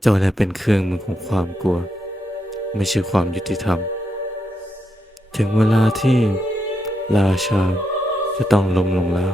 เจ้าได้เป็นเครื่องมือของความกลัว ไม่ใช่ความยุติธรรม ถึงเวลาที่ราชาจะต้องล้มลงแล้ว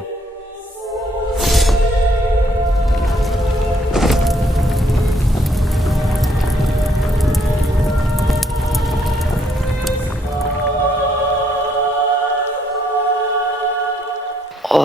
โอ้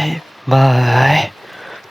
ยบาย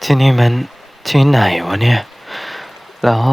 ที่นี่มันที่ไหนวะเนี่ย แล้ว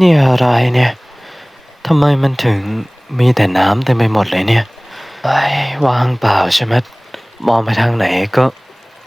นี่อะไรเนี่ยทำไมมันถึงมีแต่น้ำเต็มไปหมดเลยเนี่ยไอ้ว่างเปล่าใช่ไหมมองไปทางไหนก็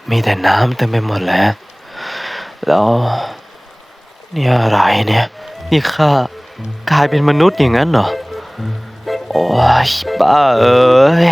มีแต่น้ำเต็มไปหมดแล้วแล้วนี่อะไรเนี่ยนี่ข้ากลายเป็นมนุษย์อย่างนั้นเหรอ โอ้ยบ้าเอ้ย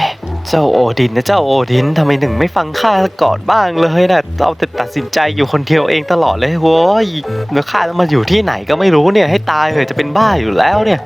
เจ้าโอดินนะเจ้าโอดินทำไมถึงไม่ฟังข้าก่อนบ้างเลยนะเอาแต่ตัดสินใจอยู่คนเดียวเองตลอดเลยโว้ยเนื้อข้าแล้วมาอยู่ที่ไหนก็ไม่รู้เนี่ยให้ตายเหอะจะเป็นบ้าอยู่แล้วเนี่ย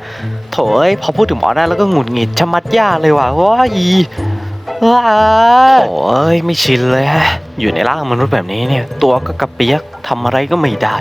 โถเอ้ยพอพูดถึงหมอหน้าแล้วก็หงุดหงิดชะมัดย่าเลยว่ะโว้ยว้าโถเอ้ยไม่ชินเลยฮะ อยู่ในร่างมนุษย์แบบนี้เนี่ย ตัวก็กระเปียกทำอะไรก็ไม่ได้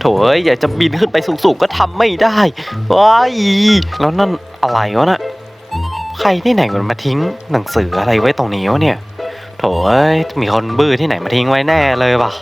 โถเอ้ยอยากจะบินขึ้นไปสูงๆก็ทำไม่ได้ว้ายแล้วนั่นอะไรวะน่ะ ใครที่ไหนมันมาทิ้งหนังสืออะไรไว้ตรงนี้วะเนี่ย โถเอ้ยมีคนบื้อที่ไหนมาทิ้งไว้แน่เลยว่ะ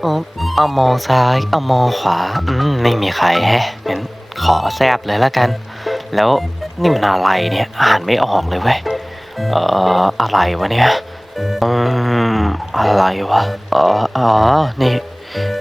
เออเอามองซ้ายเอามองขวา อืมไม่มีใครแฮะงั้นขอแซบเลยละกัน แล้วนี่มันอะไรเนี่ยอ่านไม่ออกเลยเว้ยเอ่ออะไรวะเนี่ยอืมอะไรวะอ๋ออ๋อนี่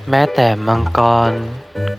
แม้แต่มังกร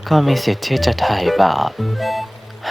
ก็มีสิทธิ์ที่จะถ่ายบาป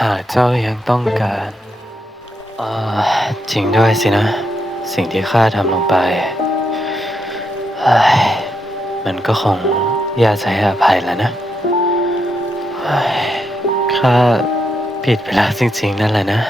หากเจ้ายังต้องการ อ่าจริงด้วยสินะ สิ่งที่ข้าทำลงไปเฮ้ยมันก็คงยากจะให้อภัยแล้วนะเฮ้ยข้าผิดไปแล้วจริงๆนั่นแหละนะ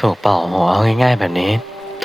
ถูกเป่าหัวเอาง่ายๆแบบนี้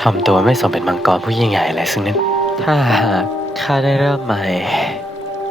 ทำตัวไม่สมเป็นมังกรผู้ยิ่งใหญ่อะไรซึ่งนั้นถ้าหากข้าได้เริ่มใหม่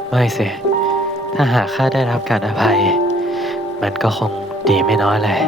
ไม่สิ ถ้าหากข้าได้รับการอภัย มันก็คงดีไม่น้อยเลย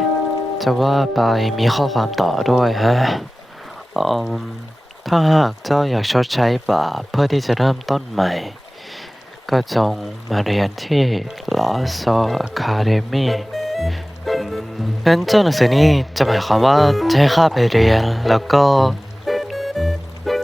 จะว่าไปมีข้อความต่อด้วยฮะอืมถ้าหากเจ้าอยากชดใช้บาปเพื่อที่จะเริ่มต้นใหม่ ก็จงมาเรียนที่ลอซออะคาเดมีงั้นเจ้าหนังสือนี่จะหมายความว่าจะให้ข้าไปเรียนแล้วก็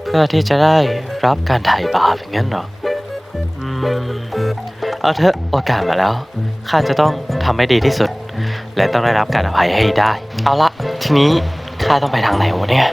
เพื่อที่จะได้รับการไถ่บาปอย่างนั้นเหรอ อืม เอาเถอะโอกาสมาแล้ว ข้าจะต้องทำให้ดีที่สุด และต้องได้รับการอภัยให้ได้ เอาละทีนี้ข้าต้องไปทางไหนวะเนี่ย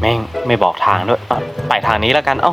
แม่งไม่บอกทางด้วยอะไปทางนี้แล้วกัน เอ้า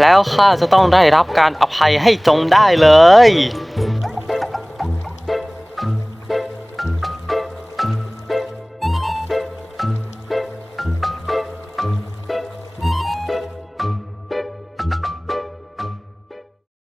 แล้วข้าจะต้องได้รับการอภัยให้จงได้เลย